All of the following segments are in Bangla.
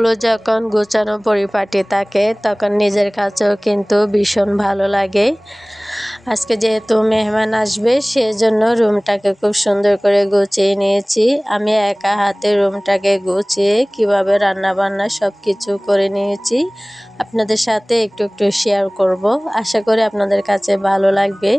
রুমগুলো যখন গোছানো পরিপাটি থাকে, তখন নিজের কাছেও কিন্তু ভীষণ ভালো লাগে। আজকে যেহেতু মেহমান আসবে, সেজন্য রুমটাকে খুব সুন্দর করে গুছিয়ে নিয়েছি। আমি একা হাতে রুমটাকে গুছিয়ে কীভাবে রান্না বান্না সব কিছু করে নিয়েছি, আপনাদের সাথে একটু একটু শেয়ার করব। আশা করি আপনাদের কাছে ভালো লাগবে।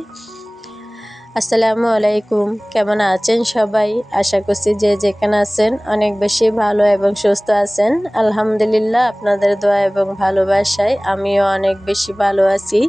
আসসালামু আলাইকুম। কেমন আছেন সবাই? আশা করছি যে যেখানে আছেন অনেক বেশি ভালো এবং সুস্থ আছেন। আলহামদুলিল্লাহ, আপনাদের দোয়া এবং ভালোবাসায় আমিও অনেক বেশি ভালো আছি।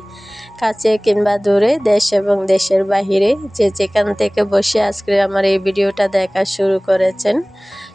কাছে কিংবা দূরে, দেশ এবং দেশের বাহিরে যে যেখান থেকে বসে আজকে আমার এই ভিডিওটা দেখা শুরু করেছেন,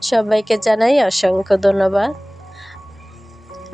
সবাইকে জানাই অসংখ্য ধন্যবাদ।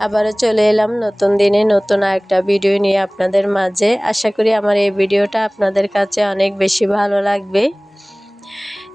আবারও চলে এলাম নতুন দিনে নতুন আরেকটা ভিডিও নিয়ে আপনাদের মাঝে। আশা করি আমার এই ভিডিওটা আপনাদের কাছে অনেক বেশি ভালো লাগবে।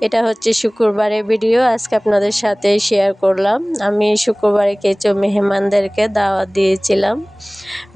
এটা হচ্ছে শুক্রবারের ভিডিও, আজকে আপনাদের সাথে শেয়ার করলাম। আমি শুক্রবারে কিছু মেহমানদেরকে দাওয়াত দিয়েছিলাম।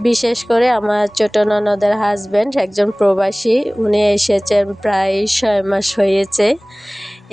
বিশেষ করে আমার ছোট ননদের হাজব্যান্ড একজন প্রবাসী, উনি এসেছেন প্রায় ছয় মাস হয়েছে।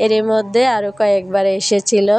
এরই মধ্যে আরও কয়েকবার এসেছিল।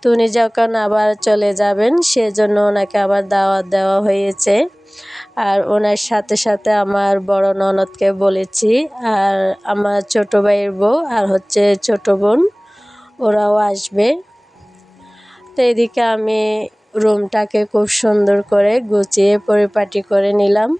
তো উনি যখন আবার চলে যাবেন, সেজন্য ওনাকে আবার দাওয়াত দেওয়া হয়েছে। আর ওনার সাথে সাথে আমার বড় ননদকে বলেছি, আর আমার ছোট ভাইয়ের বউ আর হচ্ছে ছোট বোন, ওরাও আসবে। তো এদিকে আমি রুমটাকে খুব সুন্দর করে গুছিয়ে পরিপাটি করে নিলাম।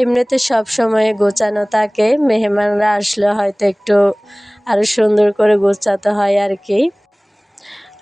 এমনিতে সব সময় গোছানো থাকে, মেহমানরা আসলে হয়তো একটু আরও সুন্দর করে গোছাতে হয় আর কি।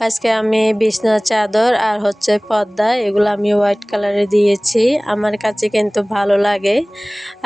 আজকে আমি বিছনা, চাদর আর হচ্ছে পর্দা, এগুলো আমি হোয়াইট কালারে দিয়েছি। আমার কাছে কিন্তু ভালো লাগে।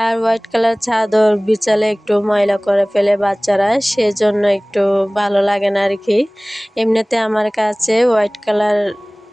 আর হোয়াইট কালার চাদর বিছালে একটু ময়লা করে ফেলে বাচ্চারা, সেজন্য একটু ভালো লাগে না আর কি এমনিতে আমার কাছে হোয়াইট কালার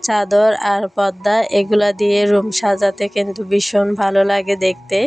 চাদর আর পর্দা, এগুলা দিয়ে রুম সাজাতে কিন্তু ভীষণ ভালো লাগে দেখতে।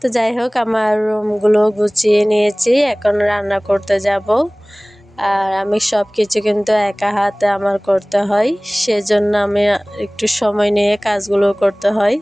তো যাই হোক, আমার রুমগুলো গুছিয়ে নিয়েছি। এখন রান্না করতে যাব। আর আমি সব কিছু কিন্তু একা হাতে আমার করতে হয়, সেজন্য আমি একটু সময় নিয়ে কাজগুলো করতে হয়।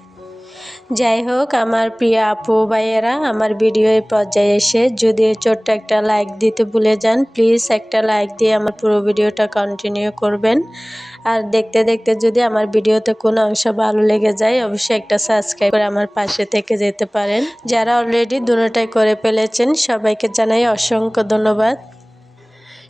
যাই হোক, আমার প্রিয় আপু ভাইয়েরা, আমার ভিডিও এই পর্যায়ে এসে, যদি ছোট্ট একটা লাইক দিতে ভুলে যান প্লিজ একটা লাইক দিয়ে আমার পুরো ভিডিওটা কন্টিনিউ করবেন। আর দেখতে দেখতে যদি আমার ভিডিওতে কোনো অংশ ভালো লেগে যায়, অবশ্যই একটা সাবস্ক্রাইব করে আমার পাশে থেকে যেতে পারেন। যারা অলরেডি দুটোটাই করে ফেলেছেন, সবাইকে জানাই অসংখ্য ধন্যবাদ।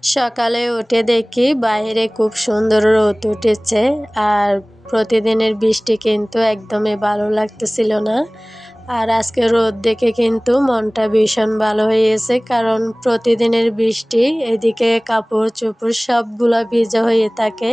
সকালে উঠে দেখি বাইরে খুব সুন্দর রোদ উঠেছে আর প্রতিদিনের বৃষ্টি কিন্তু একদমই ভালো লাগতেছিল না। আর আজকে রোদ দেখে কিন্তু মনটা ভীষণ ভালো হয়েছে কারণ প্রতিদিনের বৃষ্টি, এদিকে কাপড় চোপড় সবগুলো ভিজা হয়ে থাকে।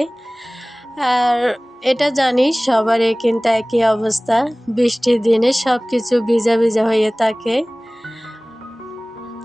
আর এটা জানি সবারই কিন্তু একই অবস্থা, বৃষ্টির দিনে সব কিছু ভিজা ভিজা হয়ে থাকে।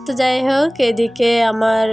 তো যাই হোক, এদিকে আমার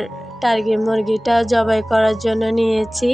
টার্গি মুরগিটা জবাই করার জন্য নিয়েছি।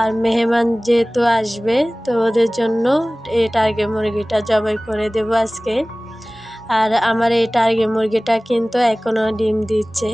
আর মেহমান যেহেতু আসবে, তো ওদের জন্য এই টার্গি মুরগিটা জবাই করে দেব আজকে। আর আমার এই টার্গি মুরগিটা কিন্তু এখনও ডিম দিচ্ছে।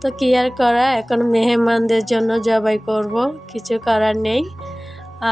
তো কি আর করা, এখন মেহমানদের জন্য জবাই করব, কিছু করার নেই।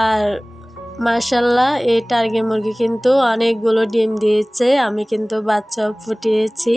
আর মার্শাল্লাহ এই টার্গি মুরগি কিন্তু অনেকগুলো ডিম দিয়েছে, আমি কিন্তু বাচ্চাও ফুটিয়েছি।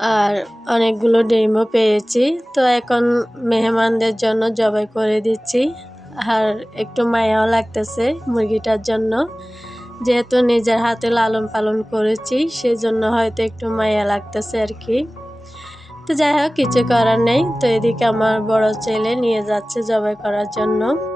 আর অনেকগুলো ডিমও পেয়েছি। তো এখন মেহমানদের জন্য জবাই করে দিচ্ছি। আর একটু মায়াও লাগতেছে মুরগিটার জন্য। যেহেতু নিজের হাতে লালন পালন করেছি, সেজন্য হয়তো একটু মায়া লাগতেছে আর কি। তো যাই হোক, কিছু করার নেই। তো এদিকে আমার বড় ছেলে নিয়ে যাচ্ছে জবাই করার জন্য।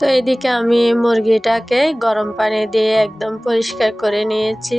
তো এদিকে আমি মুরগিটাকে গরম পানি দিয়ে একদম পরিষ্কার করে নিয়েছি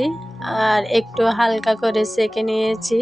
আর একটু হালকা করে সেকে নিয়েছি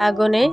আগুনে।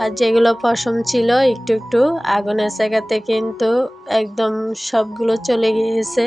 আর যেগুলো পশম ছিল একটু একটু আগুনে সেকাতে কিন্তু একদম সবগুলো চলে গিয়েছে।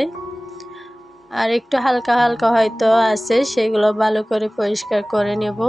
আর একটু হালকা হালকা হয়তো আছে, সেগুলো ভালো করে পরিষ্কার করে নেব।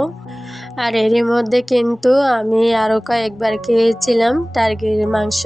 আর এরই মধ্যে কিন্তু আমি আরও কয়েকবার খেয়েছিলাম টার্গির মাংস।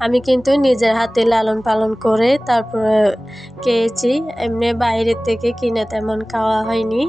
আমি কিন্তু নিজের হাতে লালন পালন করে তারপরে খেয়েছি। এমনি বাইরের থেকে কিনে তেমন খাওয়া হয়নি।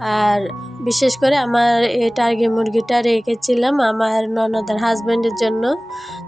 আর বিশেষ করে আমার এই টার্গি মুরগিটা রেখেছিলাম আমার ননদের হাজব্যান্ডের জন্য।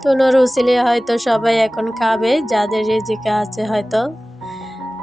তো ওনার উসিলে হয়তো সবাই এখন খাবে, যাদের রেজিকা আছে হয়তো।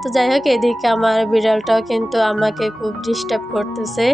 তো যাই হোক, এদিকে আমার বিড়ালটাও কিন্তু আমাকে খুব ডিস্টার্ব করতেছে।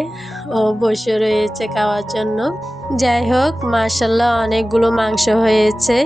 ও বসে রয়েছে খাওয়ার জন্য। যাই হোক মার্শাল্লাহ অনেকগুলো মাংস হয়েছে।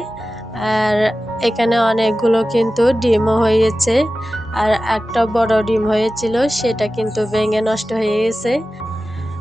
আর এখানে অনেকগুলো কিন্তু ডিমও হয়েছে, আর একটা বড় ডিম হয়েছিল, সেটা কিন্তু ভেঙে নষ্ট হয়ে গেছে।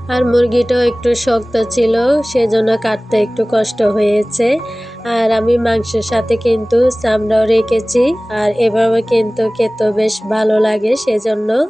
আর মুরগিটাও একটু শক্ত ছিল, সেজন্য কাটতে একটু কষ্ট হয়েছে। আর আমি মাংসের সাথে কিন্তু চামড়াও রেখেছি, আর এভাবে কিন্তু খেতে বেশ ভালো লাগে সেজন্য।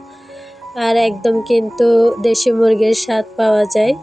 আর একদম কিন্তু দেশি মুরগির স্বাদ পাওয়া যায়।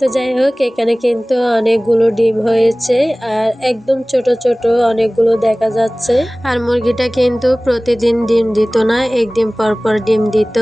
তো যাই হোক, এখানে কিন্তু অনেকগুলো ডিম হয়েছে আর একদম ছোট ছোট অনেকগুলো দেখা যাচ্ছে। আর মুরগিটা কিন্তু প্রতিদিন ডিম দিত না, একদিন পর পর ডিম দিত।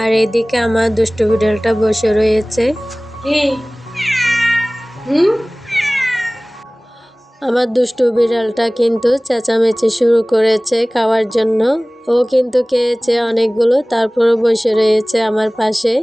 আর এদিকে আমার দুষ্টু বিড়ালটা বসে রয়েছে। আমার দুষ্টু বিড়ালটা কিন্তু চেঁচামেচি শুরু করেছে খাওয়ার জন্য। ও কিন্তু খেয়েছে অনেকগুলো, তারপরও বসে রয়েছে আমার পাশে।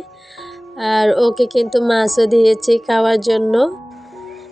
আর ওকে কিন্তু মাছও দিয়েছি খাওয়ার জন্য।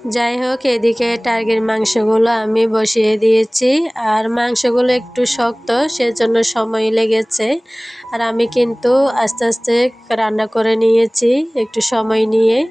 যাই হোক, এদিকে টার্গের মাংসগুলো আমি বসিয়ে দিয়েছি। আর মাংসগুলো একটু শক্ত, সেজন্য সময় লেগেছে। আর আমি কিন্তু আস্তে আস্তে রান্না করে নিয়েছি, একটু সময় নিয়ে।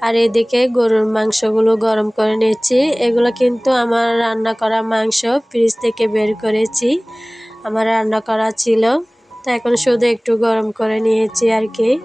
আর এদিকে গরুর মাংসগুলো গরম করে নিয়েছি। এগুলো কিন্তু আমার রান্না করা মাংস ফ্রিজ থেকে বের করেছি, আমার রান্না করা ছিল। তো এখন শুধু একটু গরম করে নিয়েছি আর কি।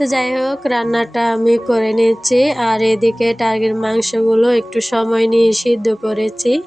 তো যাই হোক, রান্নাটা আমি করে নিয়েছি। আর এদিকে টার্গের মাংসগুলো একটু সময় নিয়ে সিদ্ধ করেছি।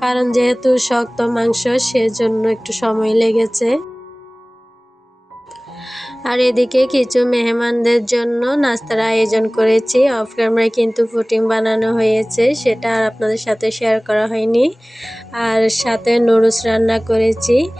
কারণ যেহেতু শক্ত মাংস, সেজন্য একটু সময় লেগেছে। আর এদিকে কিছু মেহমানদের জন্য নাস্তার আয়োজন করেছি। অফ ক্যামেরায় কিন্তু ফুটিং বানানো হয়েছে, সেটা আর আপনাদের সাথে শেয়ার করা হয়নি। আর সাথে নুডলস রান্না করেছি।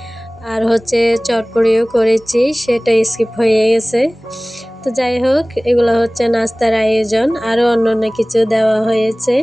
আর হচ্ছে চটপড়িও করেছি, সেটা স্কিপ হয়ে গেছে। তো যাই হোক এগুলো হচ্ছে নাস্তার আয়োজন। আরও অন্য অন্য কিছু দেওয়া হয়েছে।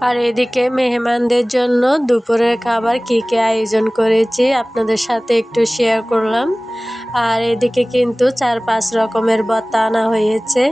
আর এদিকে মেহমানদের জন্য দুপুরের খাবার কী কী আয়োজন করেছি আপনাদের সাথে একটু শেয়ার করলাম। আর এদিকে কিন্তু চার পাঁচ রকমের বত্তা আনা হয়েছে।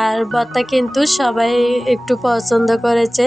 আর বত্তা কিন্তু সবাই একটু পছন্দ করেছে।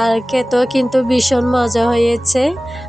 আর খেতেও কিন্তু ভীষণ মজা হয়েছে।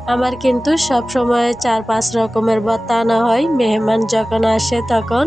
আমার কিন্তু সব সময় চার পাঁচ রকমের বত্তা আনা হয়। মেহমান যখন আসে তখন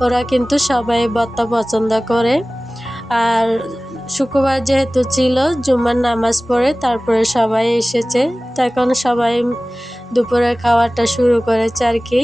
ওরা কিন্তু সবাই বত্তা পছন্দ করে। আর শুক্রবার যেহেতু ছিল, জুম্মার নামাজ পড়ে তারপরে সবাই এসেছে। তখন সবাই দুপুরের খাওয়াটা শুরু করেছে আর কি।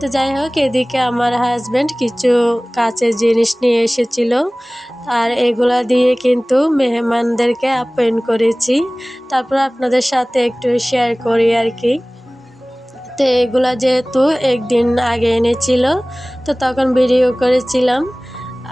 তো যাই হোক, এদিকে আমার হাজব্যান্ড কিছু কাছের জিনিস নিয়ে এসেছিল। আর এগুলা দিয়ে কিন্তু মেহমানদেরকে আপ্যায়ন করেছি। তারপর আপনাদের সাথে একটু শেয়ার করি আর কি। তো এগুলা যেহেতু একদিন আগে এনেছিল, তো তখন ভিডিও করেছিলাম।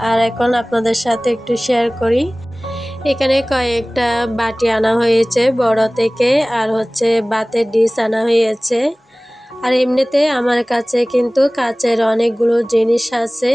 আর এখন আপনাদের সাথে একটু শেয়ার করি। এখানে কয়েকটা বাটি আনা হয়েছে বড় থেকে, আর হচ্ছে বাতের ডিশ আনা হয়েছে। আর এমনিতে আমার কাছে কিন্তু কাচের অনেকগুলো জিনিস আছে।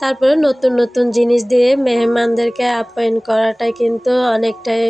তারপরে নতুন নতুন জিনিস দিয়ে মেহমানদেরকে আপ্যায়ন করাটা কিন্তু অনেকটাই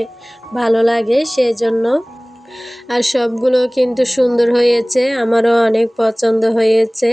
ভালো লাগে সেজন্য। আর সবগুলো কিন্তু সুন্দর হয়েছে, আমারও অনেক পছন্দ হয়েছে।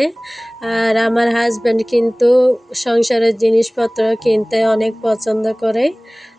আর আমার হাজব্যান্ড কিন্তু সংসারের জিনিসপত্র কিনতে অনেক পছন্দ করে।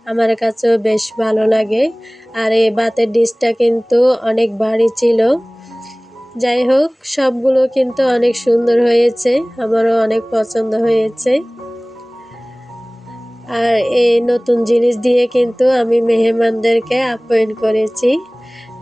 আমার কাছেও বেশ ভালো লাগে। আর এই বাতের ডিশটা কিন্তু অনেক ভারী ছিল। যাই হোক, সবগুলো কিন্তু অনেক সুন্দর হয়েছে। আমারও অনেক পছন্দ হয়েছে। আর এই নতুন জিনিস দিয়ে কিন্তু আমি মেহমানদেরকে আপ্যায়ন করেছি।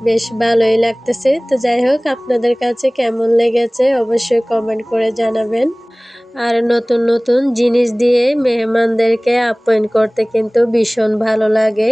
বেশ ভালোই লাগতেছে। তো যাই হোক, আপনাদের কাছে কেমন লেগেছে অবশ্যই কমেন্ট করে জানাবেন। আর নতুন নতুন জিনিস দিয়ে মেহমানদেরকে আপ্যায়ন করতে কিন্তু ভীষণ ভালো লাগে।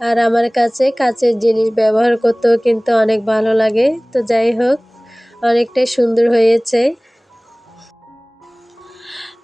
আর আমার কাছে কাছের জিনিস ব্যবহার করতেও কিন্তু অনেক ভালো লাগে। তো যাই হোক, অনেকটাই সুন্দর হয়েছে।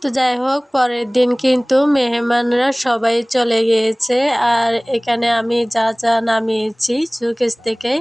তো যাই হোক, পরের দিন কিন্তু মেহমানরা সবাই চলে গিয়েছে। আর এখানে আমি যা যা নামিয়েছি সুকেস থেকে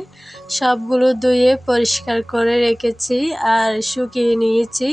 সবগুলো ধুয়ে পরিষ্কার করে রেখেছি আর শুকিয়ে নিয়েছি।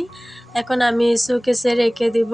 এখন আমি সুকেসে রেখে দিব।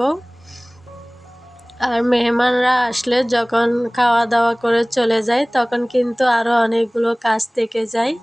আর মেহমানরা আসলে যখন খাওয়া দাওয়া করে চলে যায়, তখন কিন্তু আরও অনেকগুলো কাজ থেকে যায়।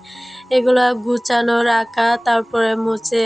এগুলো গুছানো রাখা তারপরে মুছে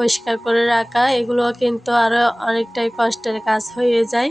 পরিষ্কার করে রাখা, এগুলো কিন্তু আরও অনেকটাই কষ্টের কাজ হয়ে যায়।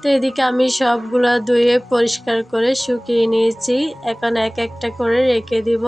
তো এদিকে আমি সবগুলো ধুয়ে পরিষ্কার করে শুকিয়ে নিয়েছি। এখন এক একটা করে রেখে দিব।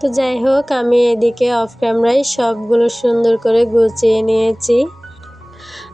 তো যাই হোক, আমি এদিকে অফ ক্যামেরায় সবগুলো সুন্দর করে গুছিয়ে নিয়েছি।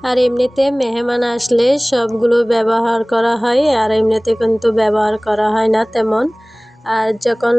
আর এমনিতে মেহমান আসলে সবগুলো ব্যবহার করা হয়, আর এমনিতে কিন্তু ব্যবহার করা হয় না তেমন। আর যখন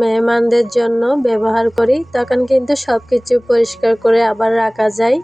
মেহমানদের জন্য ব্যবহার করি, তখন কিন্তু সব কিছু পরিষ্কার করে আবার রাখা যায়।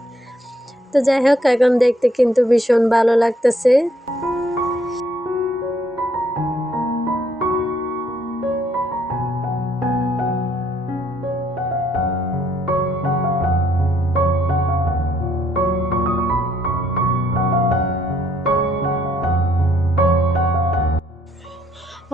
তো যাই হোক, এখন দেখতে কিন্তু ভীষণ ভালো লাগতেছে।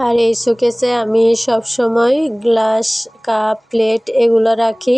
আর এই শোকেসে আমি সব সময় গ্লাস কাপ প্লেট এগুলো রাখি।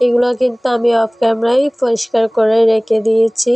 এগুলো কিন্তু আমি অফ ক্যামেরায় পরিষ্কার করে রেখে দিয়েছি।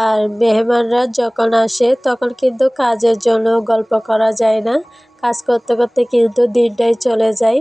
আর মেহমানরা যখন আসে, তখন কিন্তু কাজের জন্য গল্প করা যায় না। কাজ করতে করতে কিন্তু দিনটাই চলে যায়।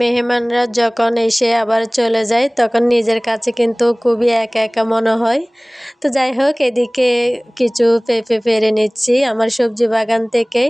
মেহমানরা যখন এসে আবার চলে যায়, তখন নিজের কাছে কিন্তু খুবই একা একা মনে হয়। তো যাই হোক, এদিকে কিছু পেঁপে পেরে নিচ্ছি আমার সবজি বাগান থেকে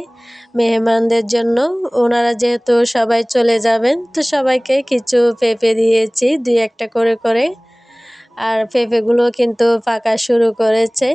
মেহমানদের জন্য। ওনারা যেহেতু সবাই চলে যাবেন, তো সবাইকে কিছু পেঁপে দিয়েছি দুই একটা করে করে। আর পেঁপেগুলো কিন্তু পাকা শুরু করেছে।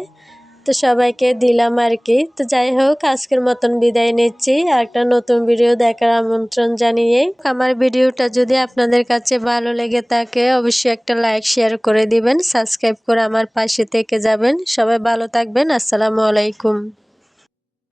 তো সবাইকে দিলাম আর কি। তো যাই হোক, আজকের মতন বিদায় নিচ্ছি। একটা নতুন ভিডিও দেখার আমন্ত্রণ জানিয়ে। আমার ভিডিওটা যদি আপনাদের কাছে ভালো লেগে থাকে, অবশ্যই একটা লাইক, শেয়ার করে দিবেন। সাবস্ক্রাইব করে আমার পাশে থেকে যাবেন। সবাই ভালো থাকবেন। আসসালামু আলাইকুম।